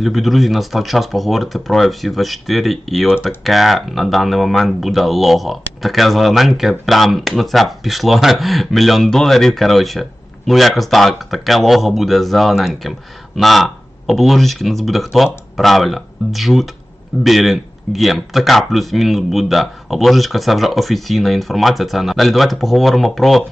Любі друзі, настав час поговорити про FC 24 і отаке на даний момент буде лого. Таке зелененьке, прям ну це пішло мільйон доларів. Коротше. Ну якось так, таке лого буде зелененьким. На обложечці нас буде хто? Правильно, Джуд Бірін Гем. Така плюс-мінус буде обложечка, це вже офіційна інформація. Це на далі. Давайте поговоримо про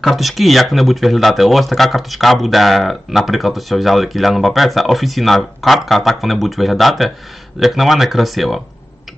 карточки, як вони будуть виглядати. Ось така карточка буде, наприклад, ось взяли Кілян Мбапе, це офіційна картка, а так вони будуть виглядати. Як на мене, красиво.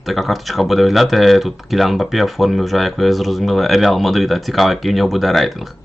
Така карточка буде виглядати. Тут Кілян Мбапе в формі вже, як ви зрозуміли, Реал Мадрида. Цікаво, який в нього буде рейтинг.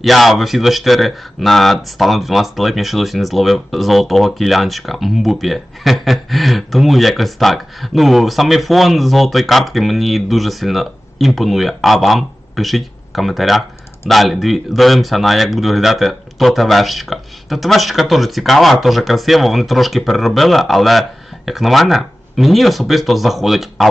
Я в всі 24 на стану 12 липня ще досі не зловив золотого кілянчика Мбупі. Тому якось так. Ну, самий фон золотої картки мені дуже сильно імпонує. А вам пишіть в коментарях. Далі дивимося на як буде виглядати ТОТВшечка. ТОТВшечка теж цікава, теж красива, вони трошки переробили, але, як на мене, мені особисто заходить, а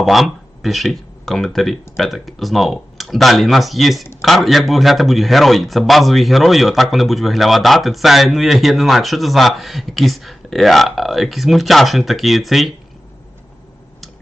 вам пишіть в коментарі п'ятаки знову. Далі у нас є кар, як буде виглядати будуть герої. Це базові герої, отак вони будуть виглядати. Це, ну я, я не знаю, що це за якийсь, е, якийсь мультяшин такий цей.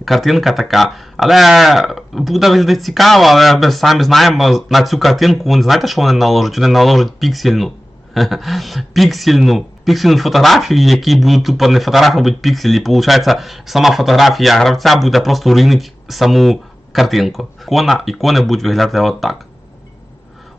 Картинка така. Але буде виглядати цікаво, але ми самі знаємо, на цю картинку вони знаєте, що вони наложать? Вони наложать піксельну. піксельну. Піксельну фотографію, які будуть тупо не фотографії, а будуть пікселі. Виходить, сама фотографія гравця буде просто руйнити саму картинку. Ікона, ікони будуть виглядати отак.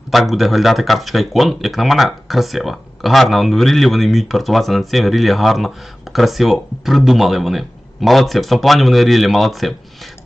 Отак буде виглядати карточка ікон, як на мене, красиво. Гарно, в вони вміють працюватися над цим, рілі гарно, красиво придумали вони. Молодці, в цьому плані вони рілі, молодці.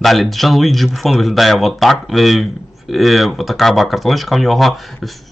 Далі, Джан Луїджі Буфон виглядає отак. Е, е, Отака була картоночка в нього.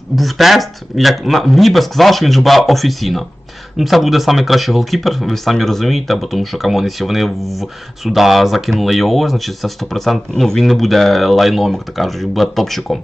Був тест, як ніби сказав, що він же буде офіційно. Ну, це буде найкращий голкіпер, ви самі розумієте, бо тому що камон, вони в сюди закинули його, значить це 100%, ну він не буде лайном, як то кажуть, він буде топчиком.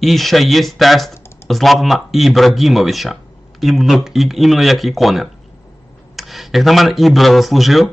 І ще є тест Златана Ібрагімовича. Іменно, іменно як ікони. Як на мене, Ібра заслужив.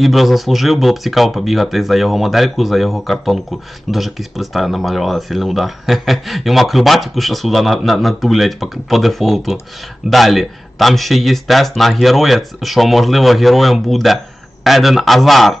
Ібра заслужив, було б цікаво побігати за його модельку, за його картонку. Ну, даже якийсь плиста намалювали сильний удар. Йому акробатику ще сюди на, на, натулять по, дефолту. Далі, там ще є тест на героя, що можливо героєм буде Еден Азар.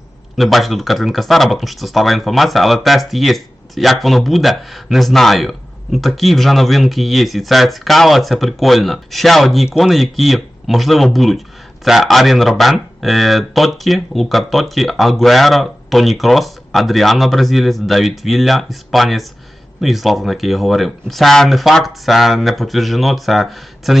Не бачу тут картинка стара, тому що це стара інформація, але тест є. Як воно буде, не знаю. Ну такі вже новинки є. І це цікаво, це прикольно. Ще одні ікони, які можливо будуть. Це Аріен Робен, е, Тотті, Лука Тотті, Агуеро, Тоні Крос, Адріано Бразилець, Давід Вілля, іспанець. Ну і Златан, який я говорив. Це не факт, це не підтверджено, це, це не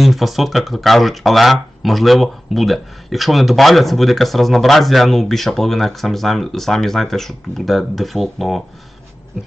інфосотка, як кажуть, але можливо буде. Якщо вони додавлять, це буде якесь разнообразія, ну більша половина, як самі самі знаєте, що буде дефолтно,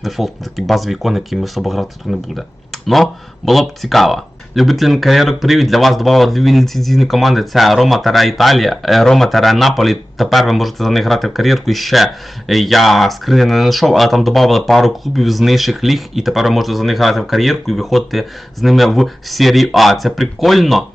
дефолтно такі базові ікони, які ми особо грати тут не буде. Ну, було б цікаво. Любителям кар'єрок привіт, для вас додали дві ліцензійні команди: це Рома Тера Італія, е, Рома Тера Наполі. Тепер ви можете за них грати в кар'єрку. І ще е, я скрини не знайшов, але там додали пару клубів з нижчих ліг, і тепер ви можете за них грати в кар'єрку і виходити з ними в серію А. Це прикольно.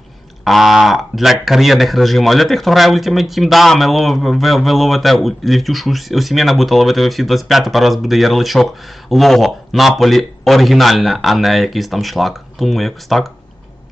А для кар'єрних режимів, а для тих, хто грає в Ultimate Team, да, ми лов, ви, ви ловите у- лівтюшу у сім'яна будете ловити ви всі 25, тепер у вас буде ярличок лого Наполі оригінальне, а не якийсь там шлак. Тому якось так.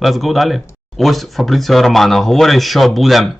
Let's go далі. Ось Фабріціо Романо говорить, що буде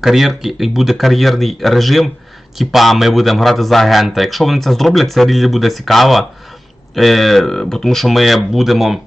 кар'єрки, буде кар'єрний режим. Типа ми будемо грати за агента. Якщо вони це зроблять, це рілі буде цікаво. Е, тому що ми будемо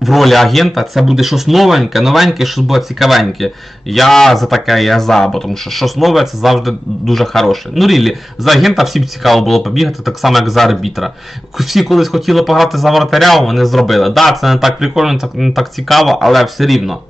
в ролі агента, це буде щось новеньке, новеньке, щось буде цікавеньке. Я за таке я за, бо тому що щось нове це завжди дуже хороше. Ну рілі, за агента всім цікаво було побігати, так само як за арбітра. Всі колись хотіли пограти за вратаря, вони зробили. Да, це не так прикольно, так, не так цікаво, але все рівно.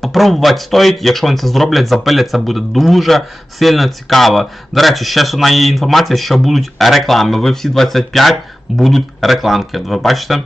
Попробувати стоїть, якщо вони це зроблять, запилять, це буде дуже сильно цікаво. До речі, ще одна є інформація, що будуть реклами. Ви всі 25 будуть рекламки. Ви бачите?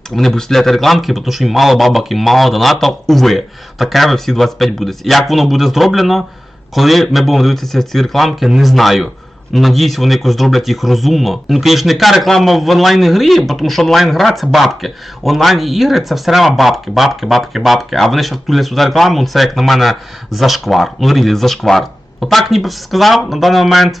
Вони будуть стріляти рекламки, тому що їм мало бабок, їм мало донатів. Уви. Таке ви всі 25 буде. Як воно буде зроблено, коли ми будемо дивитися ці рекламки, не знаю. Надіюсь, вони якось зроблять їх розумно. Ну, звісно, яка реклама в онлайн-грі, тому що онлайн-гра це бабки. Онлайн-ігри це все время бабки, бабки, бабки, бабки. А вони ще втулять сюди рекламу, це як на мене зашквар. Ну, рілі, зашквар. Отак ніби все сказав. На даний момент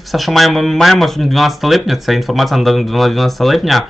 все, що маємо, ми маємо сьогодні 12 липня, це інформація на 12 липня.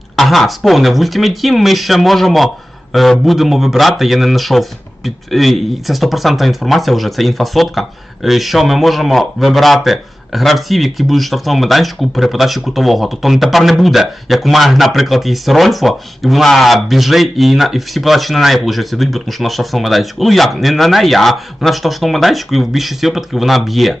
Ага, сповнив. В Ultimate Team ми ще можемо, е, будемо вибирати, я не знайшов під, е, це 100% інформація вже, це інфосотка, е, що ми можемо вибирати гравців, які будуть в штрафному майданчику при подачі кутового. Тобто тепер не буде, як у мене, наприклад, є Рольфо, і вона біжить, і, на, і всі подачі на неї, виходить, йдуть, тому що вона в штрафному майданчику. Ну як, не на неї, а вона в штрафному майданчику, і в більшості випадків вона б'є.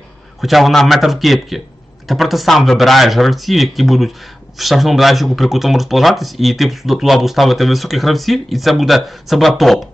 Хоча вона метр в кепці. Тепер ти сам вибираєш гравців, які будуть в штрафному майданчику при кутовому розположатись, і ти туди туди ставити високих гравців, і це буде, це буде топ.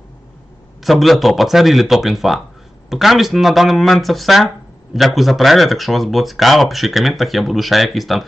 Це буде топ, а це рілі топ інфа. Поки місць на даний момент це все. Дякую за перегляд. Якщо вас було цікаво, пишіть в коментах, я буду ще якісь там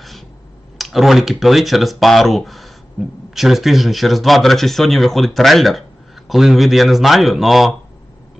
ролики пили через пару, через тиждень, через два. До речі, сьогодні виходить трейлер. Коли він вийде, я не знаю, але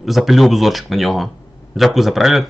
запилю обзорчик на нього. Дякую за перегляд.